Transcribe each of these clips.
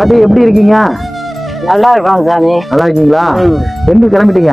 பாட்டி எப்படி இருக்கீங்க? நல்லா இருக்கோம் சாமி. நல்லா இருக்கீங்களா. எங்க கிளம்பிட்டீங்க?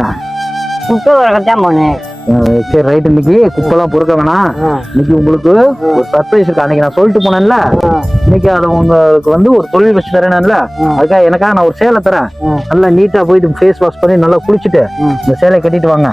குப்பை வரக்கத்தான் போனேன். சரி ரைட் இன்னைக்கு குப்பெல்லாம் பொறுக்க வேணாம். இன்னைக்கு உங்களுக்கு ஒரு சர்ப்ரைஸ் இருக்கு? அன்னைக்கு நான் சொல்லிட்டு போனேன்ல. இன்னைக்கு அது உங்களுக்கு வந்து ஒரு தொழில் வச்சு தரேன்ல. அதுக்காக எனக்காக நான் ஒரு சேலை தரேன். நல்லா நீட்டா போயிட்டு ஃபேஸ் வாஷ் பண்ணி நல்லா குளிச்சுட்டு. இந்த சேலை கட்டிட்டு வாங்க.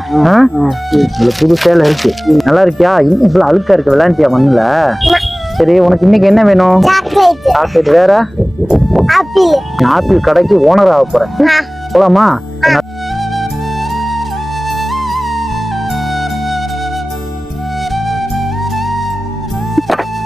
இதுல புது சேலை இருக்கு. நல்லா இருக்கியா? இன்னும் இவ்வளவு அழுக்கா இருக்கு விளையாண்டியா மண்ணுல? சரி உனக்கு இன்னைக்கு என்ன வேணும்? சாக்லேட் சாக்லேட் வேற? ஆப்பிள். கடைக்கு ஓனர் ஆக போறேன். போலாமா?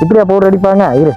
இப்படியா பவுடர் அடிப்பாங்க? இரு.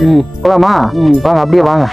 ம். போலாமா. வாங்க அப்படியே வாங்க.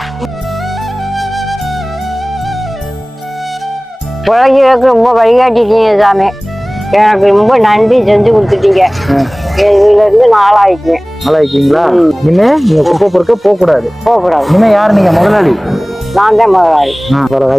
பிழைக்கிறதுக்கு ரொம்ப வழிகாட்டிட்டீங்க சாமி. எனக்கு ரொம்ப நன்றி செஞ்சு கொடுத்துட்டீங்க. இதுல இருந்து நாளாயிக்குவேன் ம். இனிமே நீங்க குப்பை பொறுக்க போக கூடாது போகக்கூடாது. இனிமே யாரு நீங்க? முதலாளி. நான் தான் முதலாளி.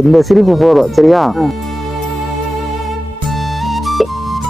இந்த சிரிப்பு போதும் சரியா?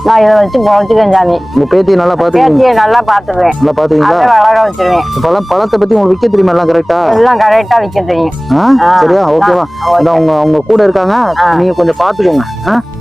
நான் இதை வச்சு பொழைச்சிக்கேன் சாமி. உங்க பேத்தியை நல்லா பாத்துக்கீங்க. பேத்தியை நல்லா பார்த்துக்குவேன் நல்லா பாத்துக்கீங்களா? அதை வளர வச்சிருவேன். பழம் பழத்தை பத்தி உங்களுக்கு விற்க தெரியுமா? எல்லாம் கரெக்டா எல்லாம் கரெக்டா விற்க தெரியும். சரியா? ஓகேவா. இந்த அவங்க அவங்க கூட இருக்காங்க. நீங்க கொஞ்சம் பாத்துக்கோங்க?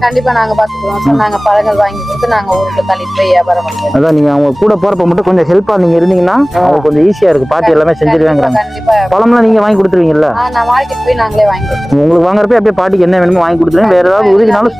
கண்டிப்பா நாங்க பாத்துக்குவோம் சார் நாங்க பழங்கள் வாங்கி கொடுத்து நாங்க ஊருக்கு தள்ளிட்டு போய் வியாபாரம் பண்ணுவோம் அதான் நீங்க அவங்க கூட போறப்ப மட்டும் கொஞ்சம் ஹெல்ப்பா நீங்க இருந்தீங்கன்னா அவங்க கொஞ்சம் ஈஸியா இருக்கு. பாட்டி எல்லாமே செஞ்சிருவாங்கிறாங்க. கண்டிப்பா பழம்லாம் நீங்க வாங்கி கொடுத்துருவீங்கல்ல? நான் மார்க்கெட் போய் நாங்களே வாங்கி கொடுத்துருவோம். உங்களுக்கு வாங்குறப்ப அப்படியே பாட்டிக்கு என்ன வேணுமோ வாங்கி கொடுத்துருங்க. வேற ஏதாவது உதவினாலும்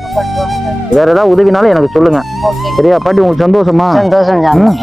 வேற ஏதாவது உதவினாலும் எனக்கு சொல்லுங்க. ஓகே சரியா? பாட்டி உங்களுக்கு சந்தோஷமா? சந்தோஷம்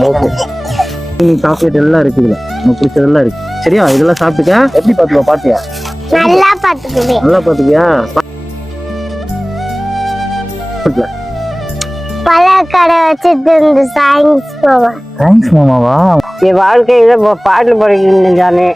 ஓகே. சாக்லேட் எல்லாம் இருக்கு இதுல. உங்களுக்கு பிடிச்சதெல்லாம் இருக்கு சரியா? இதெல்லாம் சாப்பிட்டுக்க. எப்படி பாத்துக்கோ பாட்டியா? நல்லா பாத்துக்குவேன் நல்லா பாத்துக்கியா? பல கடை வச்சுட்டு இந்த சயின்ஸ் போவேன் தேங்க்ஸ் மாமாவா? என் வாழ்க்கையில இப்போ பாட்டு படிக்கணும் சாமி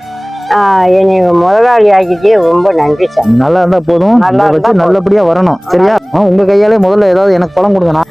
ஆஹ் என்னை முதலாளி ஆக்கிட்டு ரொம்ப நன்றி சாமி நல்லா இருந்தா போதும். நல்லா இருந்தா நல்லபடியா வரணும். சரியா? உங்க கையாலே முதல்ல ஏதாவது எனக்கு பழம் கொடுங்க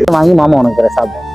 நான் வாங்கி மாமா உனக்கு தரேன் சாப்பிடு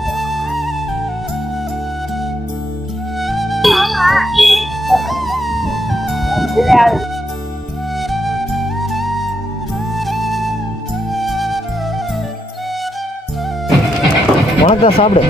உனக்கு தான் சாப்பிடு.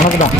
உனக்கு தான்